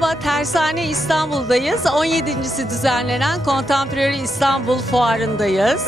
Merhaba, Tersane İstanbul'dayız. 17.si düzenlenen Contemporary İstanbul Fuarı'ndayız.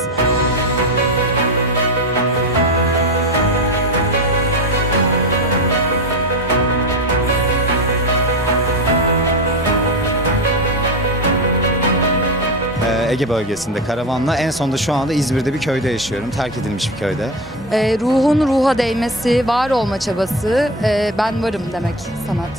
Ee, Ege bölgesinde karavanla. En sonunda şu anda İzmir'de bir köyde yaşıyorum. Terk edilmiş bir köyde. Ee, ruhun ruha değmesi, var olma çabası, e, ben varım demek sanat.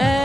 Ee,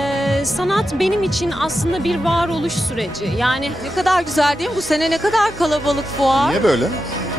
sanat benim için aslında bir varoluş süreci. Yani Ne kadar güzel değil mi? Bu sene ne kadar kalabalık fuar. Niye böyle?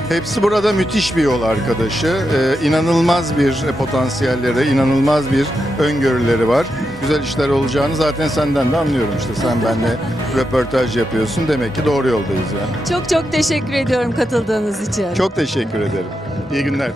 Hepsi burada müthiş bir yol arkadaşı. Ee, inanılmaz bir potansiyelleri, inanılmaz bir öngörüleri var. Güzel işler olacağını zaten senden de anlıyorum işte. Sen benimle röportaj yapıyorsun. Demek ki doğru yoldayız yani. Çok çok teşekkür ediyorum katıldığınız için. Çok teşekkür ederim. İyi günler.